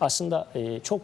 aslında e, çok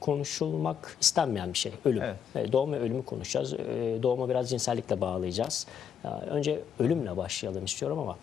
konuşulmak istenmeyen bir şey. Ölüm. Evet. E, doğum ve ölümü konuşacağız. E, doğumu biraz cinsellikle bağlayacağız. Ya, önce ölümle başlayalım istiyorum ama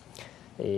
e,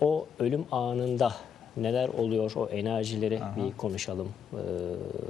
o ölüm anında neler oluyor o enerjileri bir konuşalım e,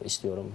istiyorum.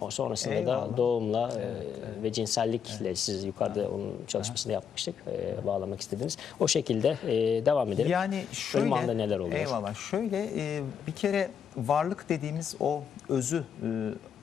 O sonrasında da Eyvallah. doğumla e, ve cinsellikle siz yukarıda onun çalışmasını yapmıştık. e, bağlamak istediniz. O şekilde e, devam edelim. Yani şöyle, Ölüm neler oluyor? Eyvallah. Şöyle e, bir kere varlık dediğimiz o özü e,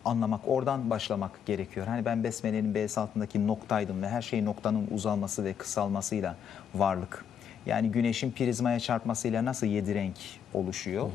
anlamak, oradan başlamak gerekiyor. Hani ben Besmele'nin B'si altındaki noktaydım ve her şey noktanın uzalması ve kısalmasıyla varlık. Yani güneşin prizmaya çarpmasıyla nasıl yedi renk oluşuyor.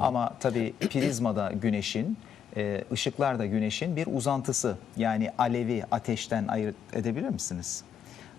Ama tabii prizmada güneşin, e, ışıklar da güneşin bir uzantısı. Yani alevi ateşten ayırt edebilir misiniz?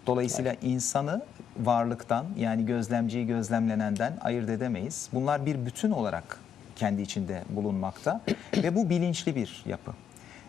Dolayısıyla insanı varlıktan yani gözlemciyi gözlemlenenden ayırt edemeyiz. Bunlar bir bütün olarak kendi içinde bulunmakta ve bu bilinçli bir yapı.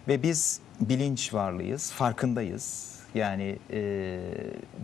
Ve biz bilinç varlığıyız, farkındayız. Yani e,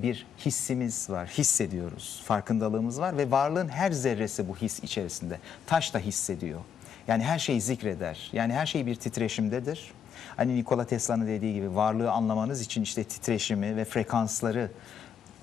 bir hissimiz var, hissediyoruz, farkındalığımız var ve varlığın her zerresi bu his içerisinde. Taş da hissediyor. Yani her şeyi zikreder. Yani her şey bir titreşimdedir. Hani Nikola Tesla'nın dediği gibi varlığı anlamanız için işte titreşimi ve frekansları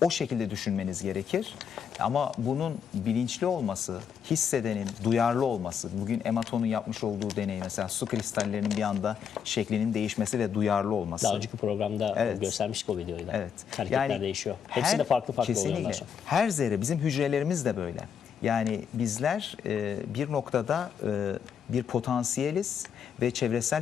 o şekilde düşünmeniz gerekir. Ama bunun bilinçli olması, hissedenin duyarlı olması, bugün Ematon'un yapmış olduğu deney mesela su kristallerinin bir anda şeklinin değişmesi ve duyarlı olması. Daha önceki programda Evet. göstermiştik o videoyu da. Evet. Hareketler değişiyor. Hepsi de farklı farklı oluyor ondan sonra. Her zerre bizim hücrelerimiz de böyle. Yani bizler e, bir noktada e, bir potansiyeliz ve çevresel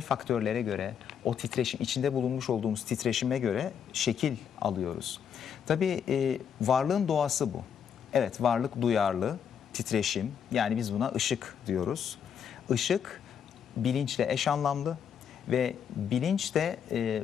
faktörlere göre o titreşim içinde bulunmuş olduğumuz titreşime göre şekil alıyoruz. Tabii e, varlığın doğası bu. Evet varlık duyarlı, titreşim yani biz buna ışık diyoruz. Işık bilinçle eş anlamlı ve bilinç de e,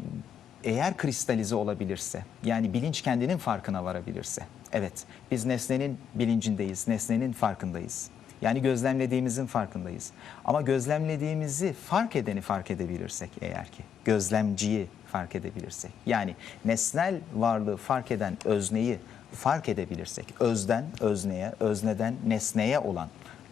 eğer kristalize olabilirse yani bilinç kendinin farkına varabilirse evet biz nesnenin bilincindeyiz, nesnenin farkındayız. Yani gözlemlediğimizin farkındayız. Ama gözlemlediğimizi fark edeni fark edebilirsek eğer ki gözlemciyi fark edebilirsek yani nesnel varlığı fark eden özneyi fark edebilirsek özden özneye, özneden nesneye olan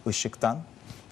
ışıktan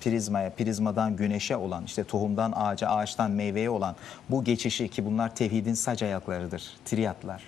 prizmaya, prizmadan güneşe olan, işte tohumdan ağaca, ağaçtan meyveye olan bu geçişi ki bunlar tevhidin sac ayaklarıdır, triyatlar.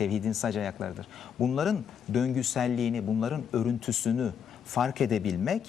Tevhidin sac ayaklarıdır. Bunların döngüselliğini, bunların örüntüsünü fark edebilmek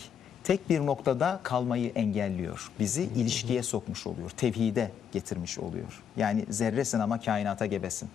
tek bir noktada kalmayı engelliyor. Bizi ilişkiye sokmuş oluyor, tevhide getirmiş oluyor. Yani zerresin ama kainata gebesin.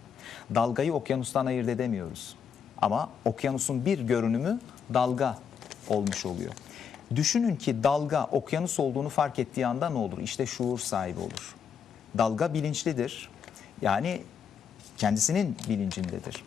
Dalgayı okyanustan ayırt edemiyoruz. Ama okyanusun bir görünümü dalga olmuş oluyor. Düşünün ki dalga okyanus olduğunu fark ettiği anda ne olur? İşte şuur sahibi olur. Dalga bilinçlidir. Yani kendisinin bilincindedir.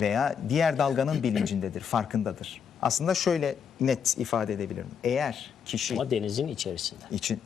Veya diğer dalganın bilincindedir, farkındadır. Aslında şöyle net ifade edebilirim. Eğer kişi Ama denizin içerisinde. için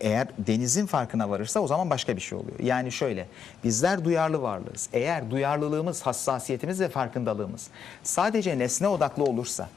eğer denizin farkına varırsa o zaman başka bir şey oluyor. Yani şöyle bizler duyarlı varlığız. Eğer duyarlılığımız, hassasiyetimiz ve farkındalığımız sadece nesne odaklı olursa,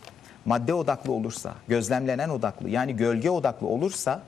madde odaklı olursa, gözlemlenen odaklı yani gölge odaklı olursa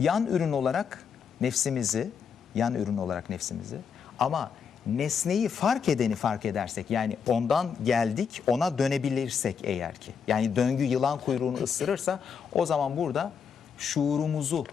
yan ürün olarak nefsimizi, yan ürün olarak nefsimizi ama nesneyi fark edeni fark edersek yani ondan geldik ona dönebilirsek eğer ki yani döngü yılan kuyruğunu ısırırsa o zaman burada şuurumuzu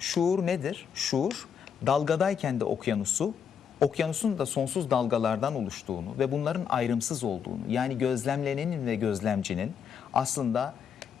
şuur nedir? Şuur dalgadayken de okyanusu okyanusun da sonsuz dalgalardan oluştuğunu ve bunların ayrımsız olduğunu yani gözlemlenenin ve gözlemcinin aslında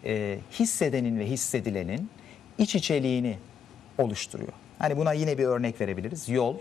e, hissedenin ve hissedilenin iç içeliğini oluşturuyor. Hani buna yine bir örnek verebiliriz. Yol,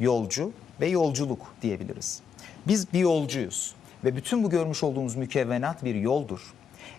yolcu ve yolculuk diyebiliriz. Biz bir yolcuyuz ve bütün bu görmüş olduğumuz mükevvenat bir yoldur.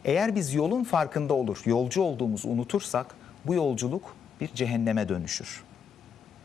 Eğer biz yolun farkında olur, yolcu olduğumuzu unutursak bu yolculuk bir cehenneme dönüşür.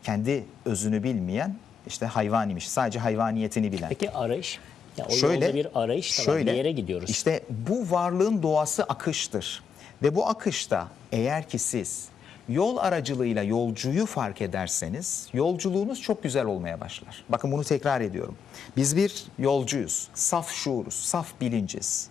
Kendi özünü bilmeyen işte hayvan imiş. Sadece hayvaniyetini bilen. Peki arayış? Ya o yolda bir arayış da var. Bir yere gidiyoruz. İşte bu varlığın doğası akıştır. Ve bu akışta eğer ki siz yol aracılığıyla yolcuyu fark ederseniz yolculuğunuz çok güzel olmaya başlar. Bakın bunu tekrar ediyorum. Biz bir yolcuyuz. Saf şuuruz, saf bilinciz.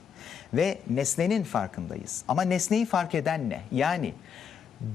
Ve nesnenin farkındayız. Ama nesneyi fark eden ne? Yani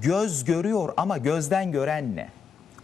göz görüyor ama gözden gören ne?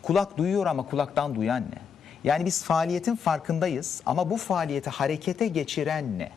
Kulak duyuyor ama kulaktan duyan ne? Yani biz faaliyetin farkındayız ama bu faaliyeti harekete geçiren ne?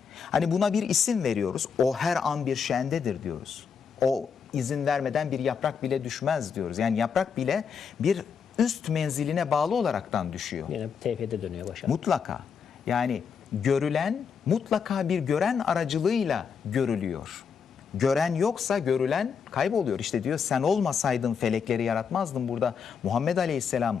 Hani buna bir isim veriyoruz. O her an bir şendedir diyoruz. O izin vermeden bir yaprak bile düşmez diyoruz. Yani yaprak bile bir üst menziline bağlı olaraktan düşüyor. Yine tevhide dönüyor başa. Mutlaka. Yani görülen mutlaka bir gören aracılığıyla görülüyor. Gören yoksa görülen kayboluyor. İşte diyor sen olmasaydın felekleri yaratmazdın. Burada Muhammed Aleyhisselam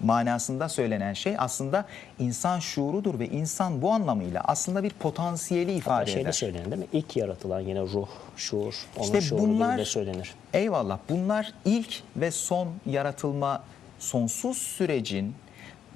manasında söylenen şey aslında insan şuurudur ve insan bu anlamıyla aslında bir potansiyeli ifade Şeyde eder. söylenir değil mi? İlk yaratılan yine ruh, şuur, onun İşte bunlar- söylenir. Eyvallah. Bunlar ilk ve son yaratılma sonsuz sürecin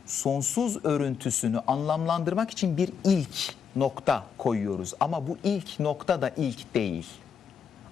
sonsuz örüntüsünü anlamlandırmak için bir ilk nokta koyuyoruz. Ama bu ilk nokta da ilk değil.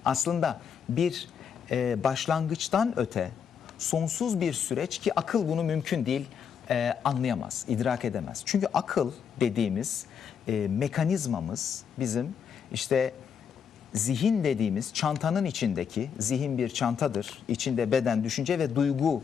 Aslında bir e, başlangıçtan öte sonsuz bir süreç ki akıl bunu mümkün değil e, anlayamaz, idrak edemez. Çünkü akıl dediğimiz e, mekanizmamız bizim işte zihin dediğimiz çantanın içindeki zihin bir çantadır. İçinde beden, düşünce ve duygu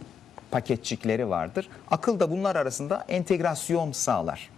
paketçikleri vardır. Akıl da bunlar arasında entegrasyon sağlar.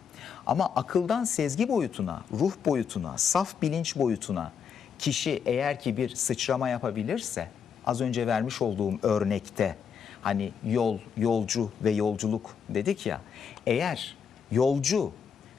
Ama akıldan sezgi boyutuna, ruh boyutuna, saf bilinç boyutuna kişi eğer ki bir sıçrama yapabilirse az önce vermiş olduğum örnekte hani yol, yolcu ve yolculuk dedik ya eğer yolcu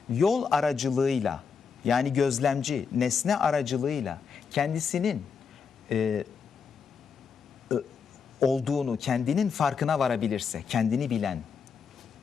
yol aracılığıyla yani gözlemci nesne aracılığıyla kendisinin e, ö- olduğunu, kendinin farkına varabilirse, kendini bilen,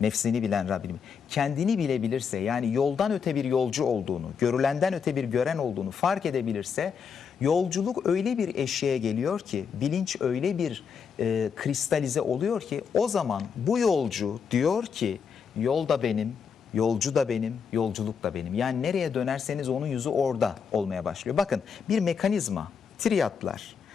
nefsini bilen Rabbim, kendini bilebilirse yani yoldan öte bir yolcu olduğunu, görülenden öte bir gören olduğunu fark edebilirse yolculuk öyle bir eşeğe geliyor ki, bilinç öyle bir e, kristalize oluyor ki o zaman bu yolcu diyor ki yol da benim, Yolcu da benim, yolculuk da benim. Yani nereye dönerseniz onun yüzü orada olmaya başlıyor. Bakın bir mekanizma, triyatlar.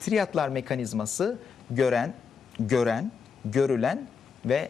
Triyatlar mekanizması gören, gören, görülen ve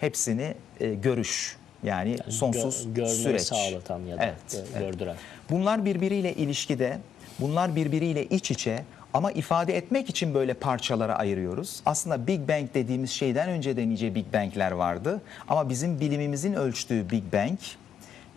hepsini e, görüş. Yani sonsuz Gö- süreç. sağlatan ya da Evet, gö- evet. gördüren. Bunlar birbiriyle ilişkide, bunlar birbiriyle iç içe ama ifade etmek için böyle parçalara ayırıyoruz. Aslında Big Bang dediğimiz şeyden önce de nice Big Bang'ler vardı. Ama bizim bilimimizin ölçtüğü Big Bang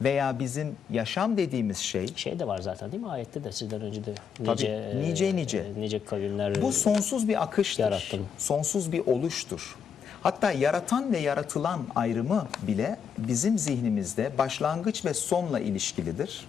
veya bizim yaşam dediğimiz şey Şey de var zaten değil mi? Ayette de sizden önce de Tabii, nice, nice e, nice. nice kavimler Bu sonsuz bir akıştır. Yarattım. Sonsuz bir oluştur. Hatta yaratan ve yaratılan ayrımı bile bizim zihnimizde başlangıç ve sonla ilişkilidir.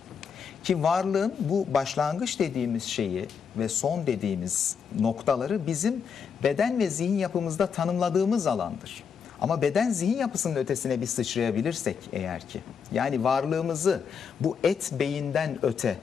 Ki varlığın bu başlangıç dediğimiz şeyi ve son dediğimiz noktaları bizim beden ve zihin yapımızda tanımladığımız alandır. Ama beden zihin yapısının ötesine bir sıçrayabilirsek eğer ki yani varlığımızı bu et beyinden öte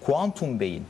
kuantum beyin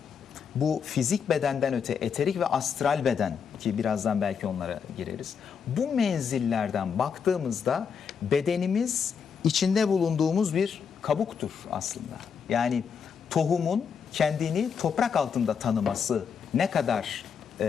bu fizik bedenden öte eterik ve astral beden ki birazdan belki onlara gireriz. Bu menzillerden baktığımızda bedenimiz içinde bulunduğumuz bir kabuktur aslında. Yani tohumun kendini toprak altında tanıması ne kadar e,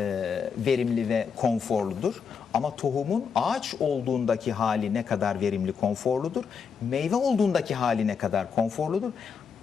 verimli ve konforludur. Ama tohumun ağaç olduğundaki hali ne kadar verimli, konforludur. Meyve olduğundaki hali ne kadar konforludur.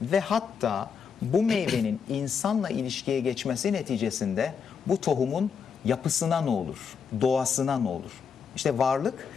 Ve hatta bu meyvenin insanla ilişkiye geçmesi neticesinde bu tohumun yapısına ne olur? Doğasına ne olur? İşte varlık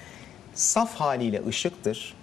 saf haliyle ışıktır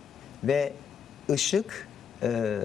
ve ışık e,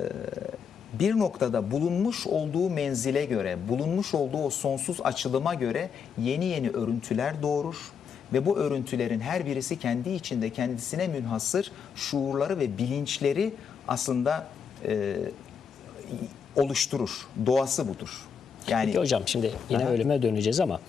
bir noktada bulunmuş olduğu menzile göre, bulunmuş olduğu o sonsuz açılıma göre yeni yeni örüntüler doğurur. Ve bu örüntülerin her birisi kendi içinde kendisine münhasır şuurları ve bilinçleri aslında e, oluşturur. Doğası budur. Yani Peki hocam şimdi yine Aha. ölüme döneceğiz ama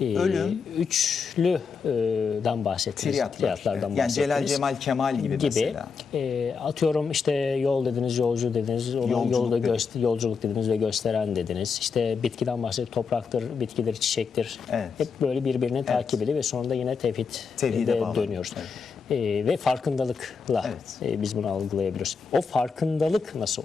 e, Ölüm. üçlüden bahsettiniz. Triyatlar. Triyatlardan Evet. Yani Celal. Cemal Kemal gibi, mesela. E, atıyorum işte yol dediniz, yolcu dediniz, onu Yolculuk yolda göster, yolculuk dediniz ve gösteren dediniz. İşte bitkiden bahsettik, topraktır, bitkidir, çiçektir. Evet. Hep böyle birbirini takip ediyor ve sonunda yine tevhid Tevhide de bağlı. dönüyoruz. Evet. E, ve farkındalıkla Evet. e, biz bunu algılayabiliyoruz. O farkındalık nasıl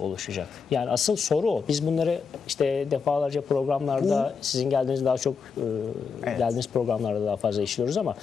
oluşacak? Yani asıl soru o. Biz bunları işte defalarca programlarda sizin geldiğiniz daha çok e, Evet. geldiğiniz programlarda daha fazla işliyoruz ama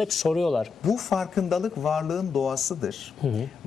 hep soruyorlar. Bu farkındalık varlığın doğasıdır.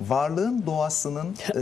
Varlığın doğasının e,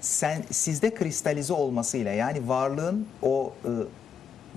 sen sizde kristalize olmasıyla yani varlığın o e,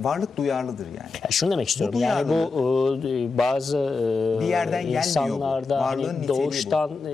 varlık duyarlıdır yani. Ya şunu demek istiyorum. Bu yani bu e, bazı e, Bir yerden insanlarda hani doğuştan e,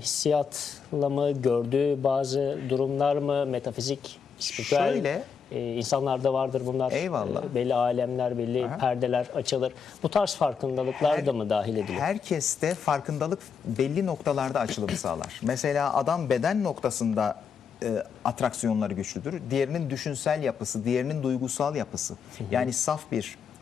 hissiyatla mı gördüğü bazı durumlar mı metafizik, spiritüel Şöyle e, insanlarda vardır bunlar. Eyvallah. E, belli alemler, belli Aha. perdeler açılır. Bu tarz farkındalıklar Her- da mı dahil ediliyor? Herkeste farkındalık belli noktalarda açılımı sağlar. Mesela adam beden noktasında e, atraksiyonları güçlüdür. Diğerinin düşünsel yapısı, diğerinin duygusal yapısı. Yani saf bir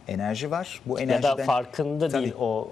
enerji var. Bu ya enerjiden da farkında Tabii. değil o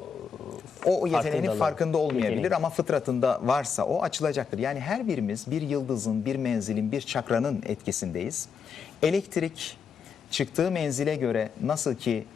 o yeteneğinin farkında olmayabilir yeteneği. ama fıtratında varsa o açılacaktır. Yani her birimiz bir yıldızın, bir menzilin, bir çakranın etkisindeyiz. Elektrik çıktığı menzile göre nasıl ki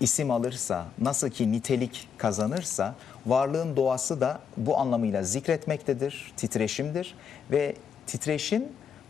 isim alırsa, nasıl ki nitelik kazanırsa varlığın doğası da bu anlamıyla zikretmektedir, titreşimdir ve titreşim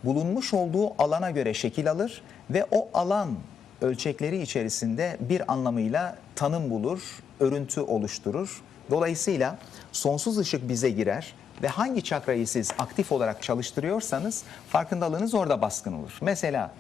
bulunmuş olduğu alana göre şekil alır ve o alan ölçekleri içerisinde bir anlamıyla tanım bulur, örüntü oluşturur. Dolayısıyla sonsuz ışık bize girer ve hangi çakrayı siz aktif olarak çalıştırıyorsanız farkındalığınız orada baskın olur. Mesela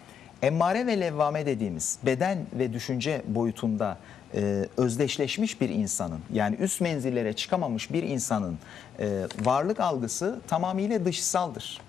emmare ve levvame dediğimiz beden ve düşünce boyutunda e, özdeşleşmiş bir insanın yani üst menzillere çıkamamış bir insanın e, varlık algısı tamamıyla dışsaldır.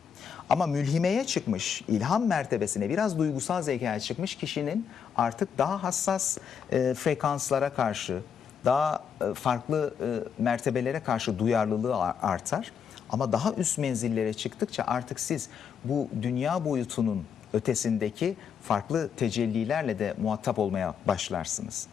Ama mülhimeye çıkmış, ilham mertebesine biraz duygusal zekaya çıkmış kişinin artık daha hassas e, frekanslara karşı, daha e, farklı e, mertebelere karşı duyarlılığı artar. Ama daha üst menzillere çıktıkça artık siz bu dünya boyutunun ötesindeki farklı tecellilerle de muhatap olmaya başlarsınız.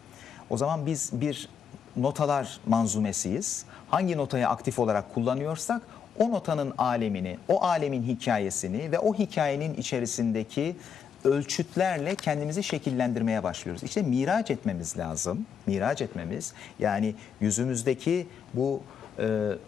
O zaman biz bir notalar manzumesiyiz. Hangi notayı aktif olarak kullanıyorsak o notanın alemini, o alemin hikayesini ve o hikayenin içerisindeki ölçütlerle kendimizi şekillendirmeye başlıyoruz. İşte miraç etmemiz lazım. Miraç etmemiz yani yüzümüzdeki bu e,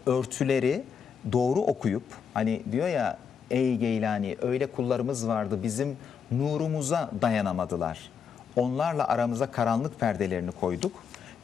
örtüleri doğru okuyup hani diyor ya ey Geylani öyle kullarımız vardı bizim nurumuza dayanamadılar. Onlarla aramıza karanlık perdelerini koyduk.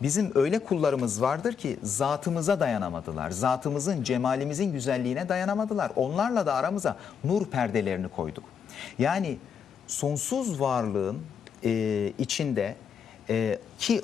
Bizim öyle kullarımız vardır ki zatımıza dayanamadılar. Zatımızın, cemalimizin güzelliğine dayanamadılar. Onlarla da aramıza nur perdelerini koyduk. Yani sonsuz varlığın e, içinde e, ki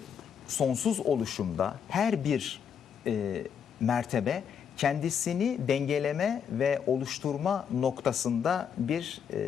sonsuz oluşumda her bir e, mertebe kendisini dengeleme ve oluşturma noktasında bir e,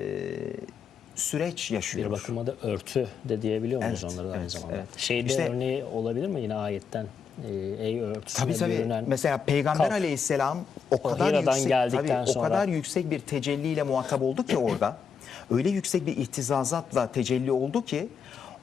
süreç yaşıyor. bir bakıma da örtü de diyebiliyor muyuz Evet, onları da aynı evet, zamanda? evet. Şeyde İşte- örneği olabilir mi yine ayetten? Ee, ey örtüsüne Tabii tabii. bürünen Mesela Peygamber kalk. Aleyhisselam o kadar Hira'dan yüksek geldikten tabii, sonra- o kadar yüksek bir tecelliyle muhatap oldu ki orada. öyle yüksek bir ihtizazatla tecelli oldu ki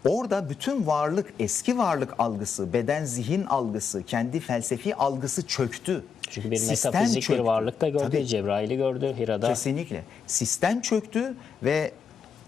orada bütün varlık, eski varlık algısı, beden zihin algısı, kendi felsefi algısı çöktü. Çünkü bir Sistem metafizik bir çöktü. varlık da gördü. Tabii. Cebrail'i gördü Hira'da. Kesinlikle. Sistem çöktü ve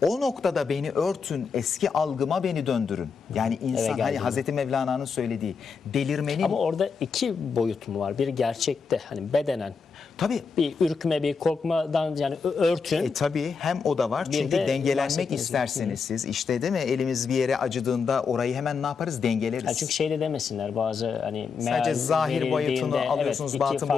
o noktada beni örtün, eski algıma beni döndürün. Yani insan hani. Hazreti Mevlana'nın söylediği delirmenin Ama orada iki boyut mu var? Bir gerçekte hani bedenen tabii bir ürkme, bir korkmadan yani örtün. E tabii hem o da var. Bir Çünkü de dengelenmek isterseniz siz işte değil mi elimiz bir yere acıdığında orayı hemen ne yaparız? Dengeleriz. Yani çünkü şey de demesinler bazı hani Sadece zahir boyutunu alıyorsunuz, evet, batın farklı-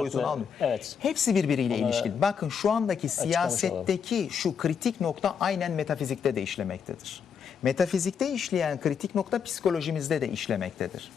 boyutunu almıyor. Evet. Hepsi birbiriyle Onları ilişkili. Bakın şu andaki olalım. siyasetteki şu kritik nokta aynen metafizikte de işlemektedir. Metafizikte işleyen kritik nokta psikolojimizde de işlemektedir.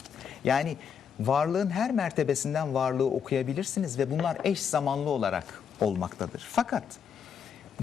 Yani varlığın her mertebesinden varlığı okuyabilirsiniz ve bunlar eş zamanlı olarak olmaktadır. Fakat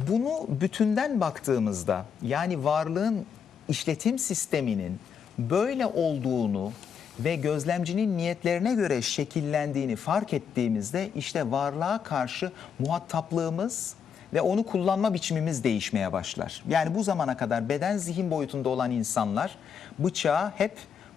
bunu bütünden baktığımızda yani varlığın işletim sisteminin böyle olduğunu ve gözlemcinin niyetlerine göre şekillendiğini fark ettiğimizde işte varlığa karşı muhataplığımız ve onu kullanma biçimimiz değişmeye başlar. Yani bu zamana kadar beden zihin boyutunda olan insanlar bıçağı hep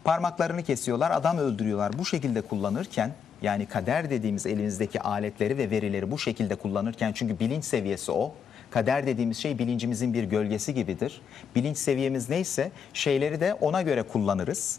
parmaklarını kesiyorlar, adam öldürüyorlar. Bu şekilde kullanırken yani kader dediğimiz elinizdeki aletleri ve verileri bu şekilde kullanırken çünkü bilinç seviyesi o. Kader dediğimiz şey bilincimizin bir gölgesi gibidir. Bilinç seviyemiz neyse şeyleri de ona göre kullanırız.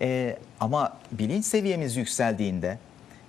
Ee, ama bilinç seviyemiz yükseldiğinde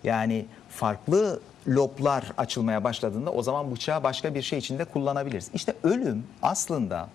yani farklı loblar açılmaya başladığında o zaman bıçağı başka bir şey içinde kullanabiliriz. İşte ölüm aslında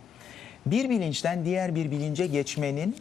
bir bilinçten diğer bir bilince geçmenin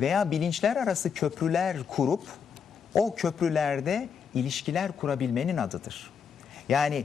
veya bilinçler arası köprüler kurup o köprülerde ilişkiler kurabilmenin adıdır. Yani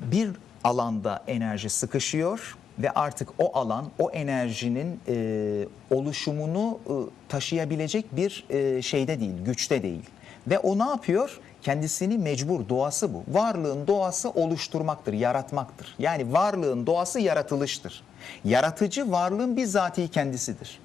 bir alanda enerji sıkışıyor ve artık o alan o enerjinin e, oluşumunu e, taşıyabilecek bir e, şeyde değil, güçte değil. Ve o ne yapıyor? Kendisini mecbur, doğası bu. Varlığın doğası oluşturmaktır, yaratmaktır. Yani varlığın doğası yaratılıştır. Yaratıcı varlığın bizzatihi kendisidir.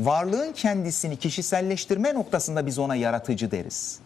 Varlığın kendisini kişiselleştirme noktasında biz ona yaratıcı deriz.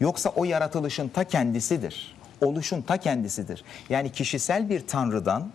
Yoksa o yaratılışın ta kendisidir. Oluşun ta kendisidir. Yani kişisel bir tanrıdan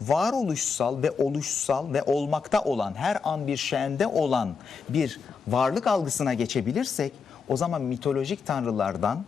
varoluşsal ve oluşsal ve olmakta olan her an bir şende olan bir varlık algısına geçebilirsek o zaman mitolojik tanrılardan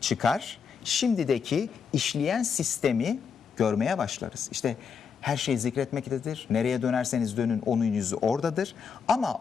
çıkar. Şimdideki işleyen sistemi görmeye başlarız. İşte her şey zikretmektedir. Nereye dönerseniz dönün onun yüzü oradadır. Ama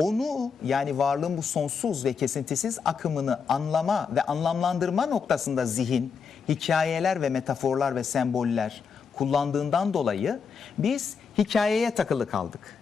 onu yani varlığın bu sonsuz ve kesintisiz akımını anlama ve anlamlandırma noktasında zihin, hikayeler ve metaforlar ve semboller kullandığından dolayı biz hikayeye takılı kaldık.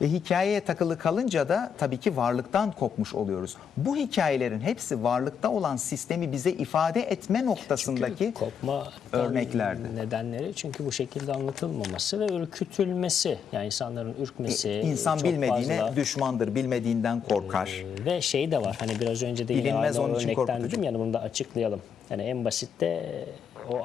Ve hikayeye takılı kalınca da tabii ki varlıktan kopmuş oluyoruz. Bu hikayelerin hepsi varlıkta olan sistemi bize ifade etme noktasındaki kopma örneklerdi. nedenleri çünkü bu şekilde anlatılmaması ve ürkütülmesi yani insanların ürkmesi insan çok bilmediğine fazla. düşmandır, bilmediğinden korkar. Ee, Ve şey de var hani biraz önce de yine Bilinmez aynı onun için örnekten dedim yani bunu da açıklayalım. Yani en basitte e, o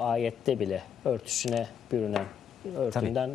ayette bile örtüsüne bürünen örtünden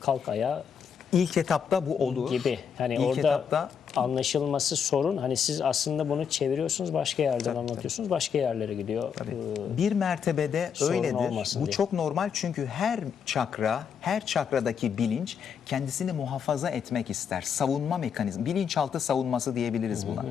kalk ayağa İlk etapta bu olur. gibi. Hani İlk orada etapta anlaşılması sorun. Hani siz aslında bunu çeviriyorsunuz başka yerden anlatıyorsunuz. Başka yerlere gidiyor. Ee, bir mertebede öyledir. Bu diye. çok normal çünkü her çakra, her çakradaki bilinç kendisini muhafaza etmek ister. Savunma mekanizması, bilinçaltı savunması diyebiliriz buna.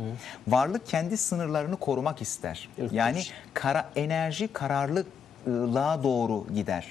Varlık kendi sınırlarını korumak ister. Ürkütücü. Yani kara, enerji kararlılığa doğru gider.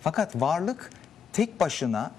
Fakat varlık tek başına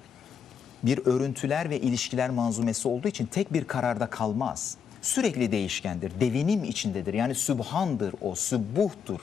bir örüntüler ve ilişkiler manzumesi olduğu için tek bir kararda kalmaz. Sürekli değişkendir, devinim içindedir. Yani sübhandır o, sübbuhtur.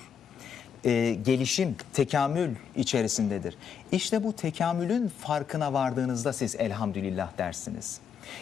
Ee, gelişim, tekamül içerisindedir. İşte bu tekamülün farkına vardığınızda siz elhamdülillah dersiniz.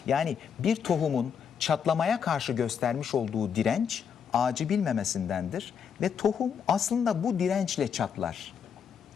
Yani bir tohumun çatlamaya karşı göstermiş olduğu direnç ağacı bilmemesindendir ve tohum aslında bu dirençle çatlar.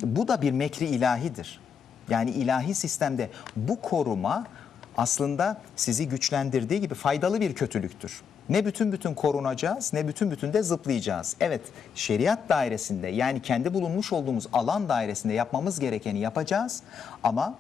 Bu da bir mekri ilahidir. Yani ilahi sistemde bu koruma aslında sizi güçlendirdiği gibi faydalı bir kötülüktür. Ne bütün bütün korunacağız ne bütün bütün de zıplayacağız. Evet şeriat dairesinde yani kendi bulunmuş olduğumuz alan dairesinde yapmamız gerekeni yapacağız ama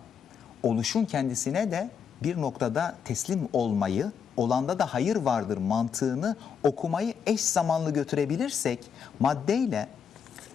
oluşun kendisine de bir noktada teslim olmayı, olanda da hayır vardır mantığını okumayı eş zamanlı götürebilirsek maddeyle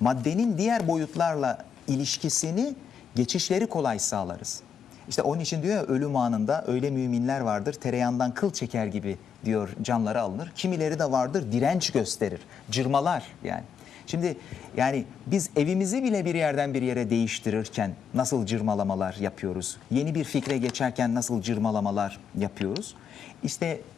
maddenin diğer boyutlarla ilişkisini geçişleri kolay sağlarız. İşte onun için diyor ya ölüm anında öyle müminler vardır tereyağından kıl çeker gibi diyor canları alınır. Kimileri de vardır direnç gösterir, cırmalar yani. Şimdi yani biz evimizi bile bir yerden bir yere değiştirirken nasıl cırmalamalar yapıyoruz? Yeni bir fikre geçerken nasıl cırmalamalar yapıyoruz? İşte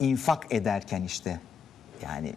infak ederken işte yani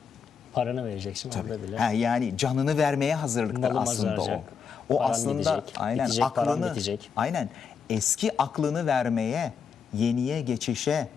paranı vereceksin orada bile. Ha, yani canını vermeye hazırlıktır Malım aslında o. O param aslında gidecek, aynen bitecek, aklını bitecek. aynen eski aklını vermeye, yeniye geçişe.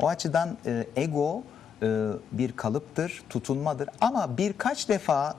O açıdan e, ego e, bir kalıptır, tutunmadır ama birkaç defa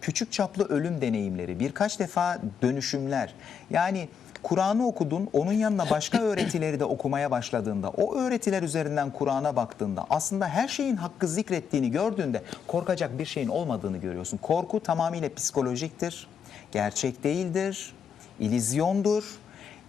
küçük çaplı ölüm deneyimleri, birkaç defa dönüşümler. Yani Kur'an'ı okudun, onun yanına başka öğretileri de okumaya başladığında, o öğretiler üzerinden Kur'an'a baktığında aslında her şeyin hakkı zikrettiğini gördüğünde korkacak bir şeyin olmadığını görüyorsun. Korku tamamıyla psikolojiktir, gerçek değildir, ilizyondur.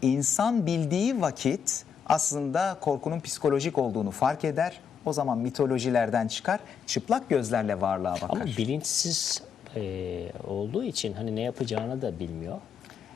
İnsan bildiği vakit aslında korkunun psikolojik olduğunu fark eder. O zaman mitolojilerden çıkar, çıplak gözlerle varlığa bakar. Ama bilinçsiz e, olduğu için hani ne yapacağını da bilmiyor.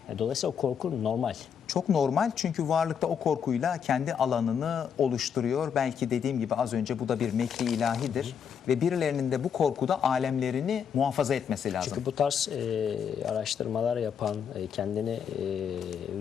E, Dolayısıyla o korku normal. Çok normal çünkü varlıkta o korkuyla kendi alanını oluşturuyor. Belki dediğim gibi az önce bu da bir mekri ilahidir. Ve birilerinin de bu korkuda alemlerini muhafaza etmesi lazım. Çünkü bu tarz e, araştırmalar yapan, e, kendini e,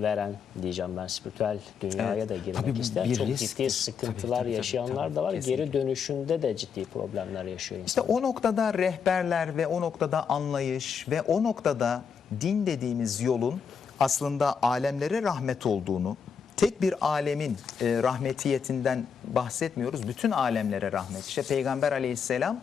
veren diyeceğim ben spiritüel dünyaya Evet. da girmek Tabii ister. bir Çok risktir. ciddi sıkıntılar Tabii, tabii, tabii, yaşayanlar tabii. da var. Kesinlikle. Geri dönüşünde de ciddi problemler yaşıyor İşte insan. o noktada rehberler ve o noktada anlayış ve o noktada din dediğimiz yolun aslında alemlere rahmet olduğunu, tek bir alemin e, rahmetiyetinden bahsetmiyoruz. Bütün alemlere rahmet. İşte Peygamber aleyhisselam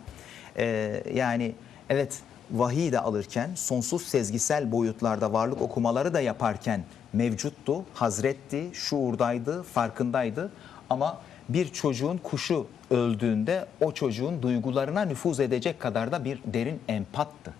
e, yani evet vahiy de alırken sonsuz sezgisel boyutlarda varlık okumaları da yaparken mevcuttu, hazretti, şuurdaydı, farkındaydı. Ama bir çocuğun kuşu öldüğünde o çocuğun duygularına nüfuz edecek kadar da bir derin empattı.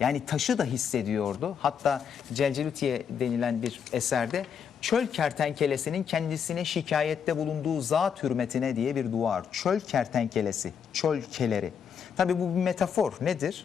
Yani taşı da hissediyordu. Hatta Celcelutiye denilen bir eserde çöl kertenkelesinin kendisine şikayette bulunduğu zat hürmetine diye bir dua var. Çöl kertenkelesi, çölkeleri. Tabii bu bir metafor. Nedir?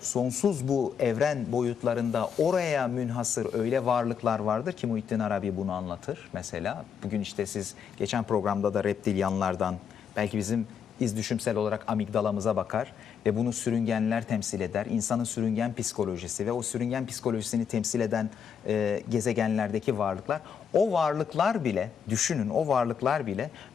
sonsuz bu evren boyutlarında oraya münhasır öyle varlıklar vardır ki Muhittin Arabi bunu anlatır mesela. Bugün işte siz geçen programda da reptilyanlardan belki bizim iz düşümsel olarak amigdalamıza bakar ve bunu sürüngenler temsil eder. İnsanın sürüngen psikolojisi ve o sürüngen psikolojisini temsil eden e, gezegenlerdeki varlıklar o varlıklar bile düşünün o varlıklar bile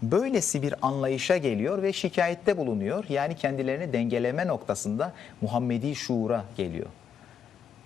böylesi bir anlayışa geliyor ve şikayette bulunuyor. Yani kendilerini dengeleme noktasında Muhammedi şuura geliyor.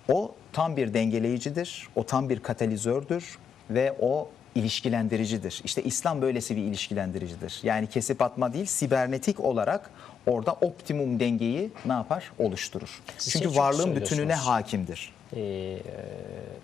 O tam bir dengeleyicidir, o tam bir katalizördür ve o ilişkilendiricidir. İşte İslam böylesi bir ilişkilendiricidir. Yani kesip atma değil, sibernetik olarak orada optimum dengeyi ne yapar? Oluşturur. Siz Çünkü şey varlığın bütününe hakimdir. Ee,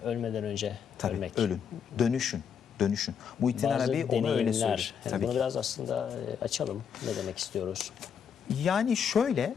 ölmeden önce Tabii ölmek. ölün, dönüşün, dönüşün. Muhittin Bazı Arabi onu öyle söylüyor. Yani Tabii bunu ki. biraz aslında e, açalım. Ne demek istiyoruz? Yani şöyle,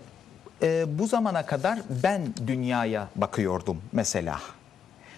e, bu zamana kadar ben dünyaya bakıyordum mesela.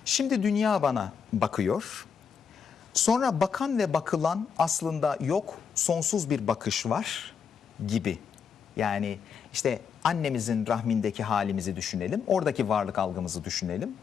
Şimdi dünya bana bakıyor. Sonra bakan ve bakılan aslında yok, sonsuz bir bakış var gibi. Yani işte annemizin rahmindeki halimizi düşünelim, oradaki varlık algımızı düşünelim.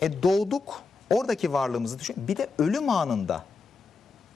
E doğduk, oradaki varlığımızı düşün. Bir de ölüm anında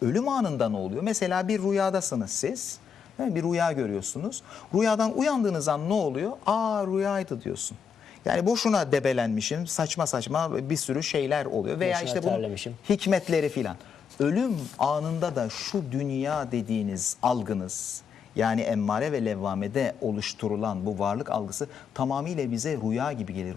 ölüm anında ne oluyor? Mesela bir rüyadasınız siz. Bir rüya görüyorsunuz. Rüyadan uyandığınız an ne oluyor? Aa rüyaydı diyorsun. Yani boşuna debelenmişim, saçma saçma bir sürü şeyler oluyor. Veya Boşuna işte bunun terlemişim. hikmetleri filan. Ölüm anında da şu dünya dediğiniz algınız, yani emmare ve levvamede oluşturulan bu varlık algısı tamamıyla bize rüya gibi gelir.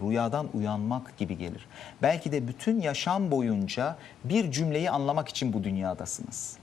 Rüyadan uyanmak gibi gelir. Belki de bütün yaşam boyunca bir cümleyi anlamak için bu dünyadasınız.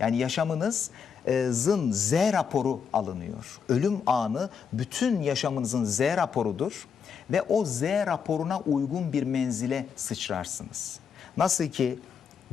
Yani yaşamınızın Z raporu alınıyor. Ölüm anı bütün yaşamınızın Z raporudur ve o Z raporuna uygun bir menzile sıçrarsınız. Nasıl ki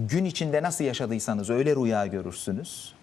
gün içinde nasıl yaşadıysanız öyle rüya görürsünüz.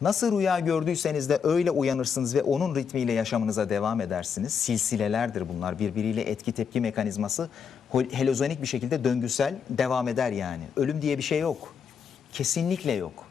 Nasıl rüya gördüyseniz de öyle uyanırsınız ve onun ritmiyle yaşamınıza devam edersiniz. Silsilelerdir bunlar. Birbiriyle etki tepki mekanizması helozonik bir şekilde döngüsel devam eder yani. Ölüm diye bir şey yok. Kesinlikle yok.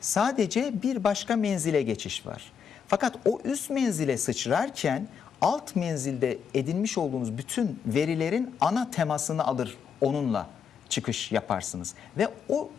Sadece bir başka menzile geçiş var. Fakat o üst menzile sıçrarken alt menzilde edinmiş olduğunuz bütün verilerin ana temasını alır onunla çıkış yaparsınız. Ve o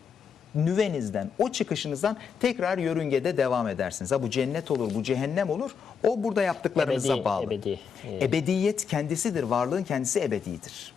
nüvenizden, o çıkışınızdan tekrar yörüngede devam edersiniz. Ha bu cennet olur, bu cehennem olur. O burada yaptıklarınıza Ebedi, bağlı. ebedi. Ee, Ebediyet kendisidir, varlığın kendisi ebedidir.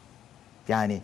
Yani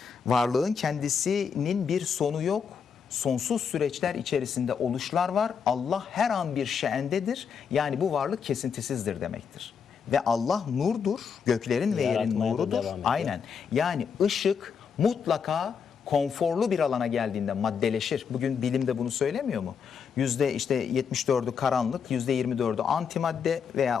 varlığın kendisinin bir sonu yok. Sonsuz süreçler içerisinde oluşlar var. Allah her an bir şeendedir. Yani bu varlık kesintisizdir demektir. Ve Allah nurdur, göklerin ve yerin Yaratmaya nurudur. Aynen. Yani ışık mutlaka konforlu bir alana geldiğinde maddeleşir. Bugün bilim de bunu söylemiyor mu? Yüzde işte 74'ü karanlık, yüzde 24'ü antimadde veya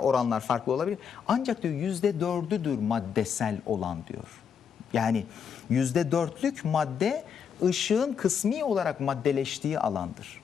oranlar farklı olabilir. Ancak diyor yüzde dördüdür maddesel olan diyor. Yani yüzde dörtlük madde ışığın kısmi olarak maddeleştiği alandır.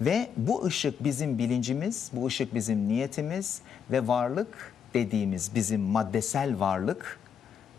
Ve bu ışık bizim bilincimiz, bu ışık bizim niyetimiz ve varlık dediğimiz bizim maddesel varlık,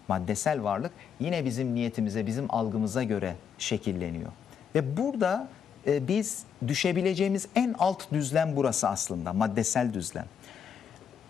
maddesel varlık yine bizim niyetimize, bizim algımıza göre şekilleniyor. Ve burada e, biz düşebileceğimiz en alt düzlem burası aslında, maddesel düzlem.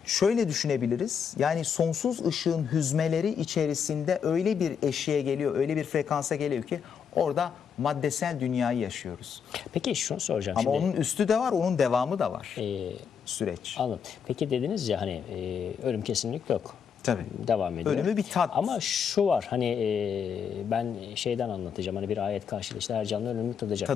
Şöyle düşünebiliriz. Yani sonsuz ışığın hüzmeleri içerisinde öyle bir eşiğe geliyor, öyle bir frekansa geliyor ki orada maddesel dünyayı yaşıyoruz. Peki şunu soracağım Ama şimdi. onun üstü de var, onun devamı da var. Ee, Süreç. anladım. Peki dediniz ya hani e, ölüm kesinlikle yok. Tabii. Devam ediyor. Ölümü bir tat. Ama şu var hani e, ben şeyden anlatacağım hani bir ayet karşılığı işte her canlı ölümünü tadacaktır.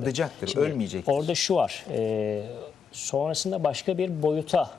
Tadacaktır, ölmeyecektir. Orada şu var. e, sonrasında başka bir boyuta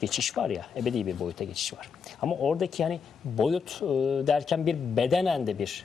geçiş var ya ebedi bir boyuta geçiş var. Ama oradaki hani boyut e, derken bir bedenen de bir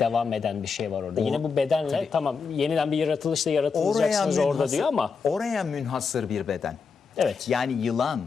devam eden bir şey var orada. O- Yine bu bedenle tamam yeniden bir yaratılışla Oraya yaratılacaksınız orada münhasır- diyor ama oraya münhasır bir beden. evet. Yani yılan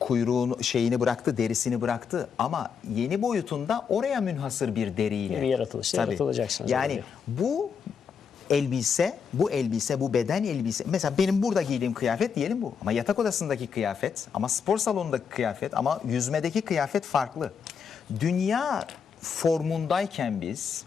kuyruğunu şeyini bıraktı, derisini bıraktı ama yeni boyutunda oraya münhasır bir deriyle. Bir yaratılışta Tabii. yaratılacaksınız Yani orada. bu elbise, bu elbise, bu beden elbise. Mesela benim burada giydiğim kıyafet diyelim bu. Ama yatak odasındaki kıyafet, ama spor salonundaki kıyafet, ama yüzmedeki kıyafet farklı. Dünya formundayken biz,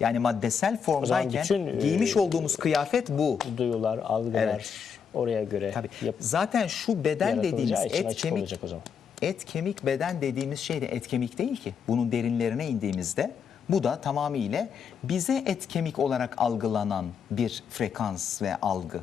yani maddesel formdayken bütün, e, giymiş olduğumuz kıyafet bu. Duyular, algılar Evet. Oraya göre Tabii. yap- Zaten şu beden yaratılacağı dediğimiz için et açık kemik olacak o zaman. et kemik beden dediğimiz şey de et kemik değil ki. Bunun derinlerine indiğimizde bu da tamamıyla bize et kemik olarak algılanan bir frekans ve algı.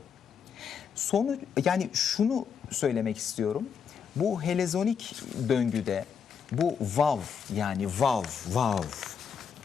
Sonuç yani şunu söylemek istiyorum. Bu helezonik döngüde bu vav yani vav vav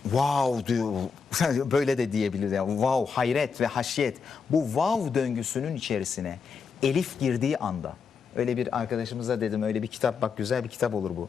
wow diyor böyle de diyebiliriz ya wow hayret ve haşiyet bu wow döngüsünün içerisine elif girdiği anda öyle bir arkadaşımıza dedim öyle bir kitap bak güzel bir kitap olur bu.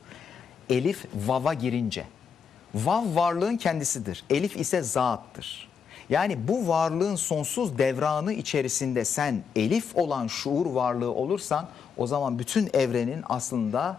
Elif vava girince vav varlığın kendisidir. Elif ise zattır. Yani bu varlığın sonsuz devranı içerisinde sen elif olan şuur varlığı olursan o zaman bütün evrenin aslında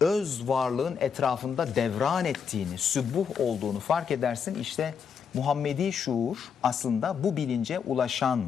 öz varlığın etrafında devran ettiğini, sübuh olduğunu fark edersin. İşte Muhammedi şuur aslında bu bilince ulaşan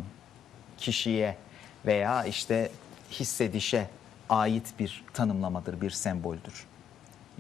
kişiye veya işte hissedişe ait bir tanımlamadır, bir semboldür.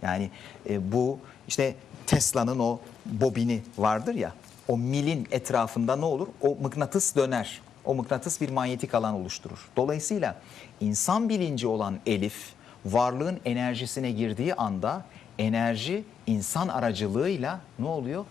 Yani e, bu işte Tesla'nın o bobini vardır ya o milin etrafında ne olur? O mıknatıs döner. O mıknatıs bir manyetik alan oluşturur. Dolayısıyla insan bilinci olan Elif varlığın enerjisine girdiği anda enerji insan aracılığıyla ne oluyor?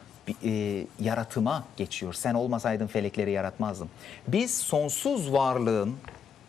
E, yaratıma geçiyor. Sen olmasaydın felekleri yaratmazdım. Biz sonsuz varlığın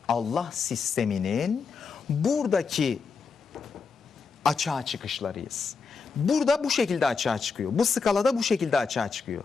Allah sisteminin buradaki açığa çıkışlarıyız. Burada bu şekilde açığa çıkıyor. Bu skalada bu şekilde açığa çıkıyor.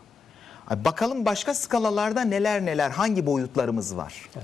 Bakalım başka skalalarda neler neler hangi boyutlarımız var. Evet,